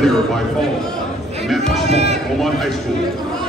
Winner by fall, Matthew Small, Beaumont High School.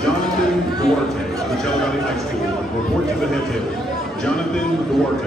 Jonathan Duarte, Coachella Valley High School, report to the head table. Jonathan Duarte,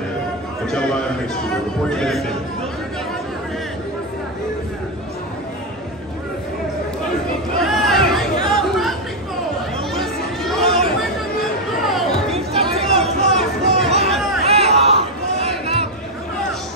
Coachella Valley High School, report to the head table.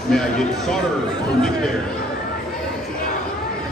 May I get Sauter from Dick Bear?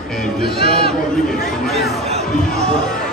And Giselle Rodriguez from. Please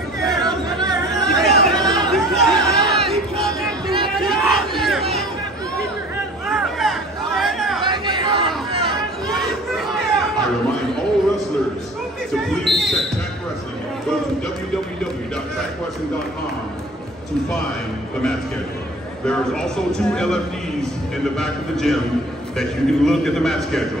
I remind all wrestlers to please check Track Wrestling. Go to www.trackwrestling.com to find the match schedule. There is also two LFDs in the back of the gym that you can look at the match schedule.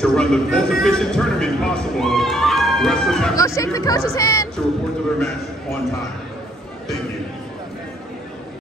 To run the most efficient tournament possible, wrestlers have Go oh, to shake the coach's hand. to report to their match on time. Thank you.